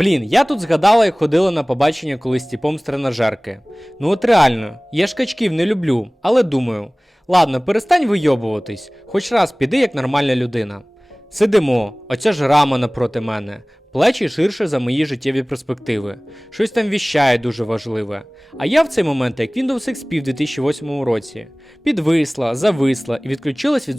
Блін, я тут згадала, як ходила на побачення колись тіпом з тренажерки. Ну от реально, я ж качків не люблю, але думаю, ладно, перестань вийобуватись, хоч раз піди як нормальна людина. Сидимо, оця ж рама напроти мене, плечі ширше за мої життєві перспективи. Щось там віщає дуже важливе. А я в цей момент, як Windows XP в 2008 році, підвисла, зависла і відключилась від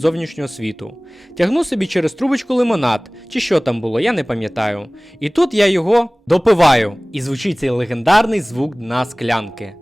зовнішнього світу. Тягну собі через трубочку лимонад, чи що там було, я не пам'ятаю. І тут я його допиваю, і звучить цей легендарний звук дна склянки.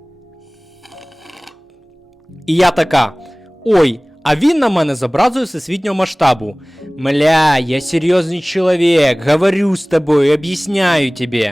І я така. Ой, а він на мене з образою всесвітнього масштабу. Мля, я серйозний чоловік, говорю з тобою, об'ясняю тобі.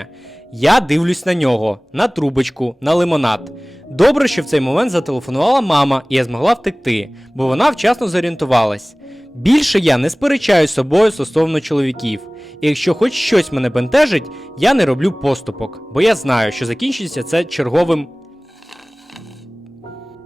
Я дивлюсь на нього, на трубочку, на лимонад. Добре, що в цей момент зателефонувала мама, і я змогла втекти, бо вона вчасно зорієнтувалась. Більше я не сперечаюсь з собою стосовно чоловіків. І якщо хоч щось мене бентежить, я не роблю поступок, бо я знаю, що закінчиться це черговим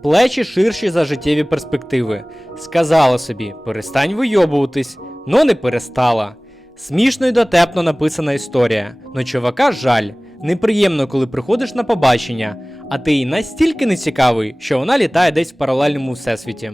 Плечі ширші за життєві перспективи. Сказала собі, перестань вийобуватись, но не перестала. Смішно й дотепно написана історія, но чувака жаль. Неприємно, коли приходиш на побачення, а ти їй настільки нецікавий, що вона літає десь в паралельному всесвіті.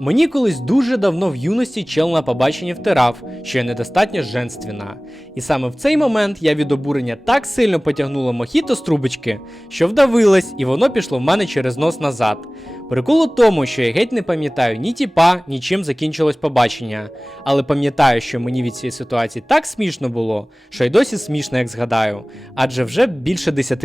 Мені колись дуже давно в юності чел на побаченні втирав, що я недостатньо женственна. І саме в цей момент я від обурення так сильно потягнула мохіто з трубочки, що вдавилась, і воно пішло в мене через нос назад. Прикол у тому, що я геть не пам'ятаю ні тіпа, ні чим закінчилось побачення. Але пам'ятаю, що мені від цієї ситуації так смішно було, що й досі смішно, як згадаю, адже вже більше 10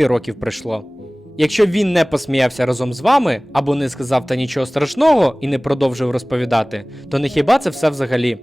років пройшло. Якщо він не посміявся разом з вами, або не сказав та нічого страшного і не продовжив розповідати, то не хіба це все взагалі?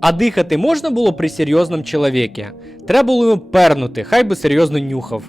А дихати можна було при серйозному чоловіке. Треба було йому пернути, хай би серйозно нюхав.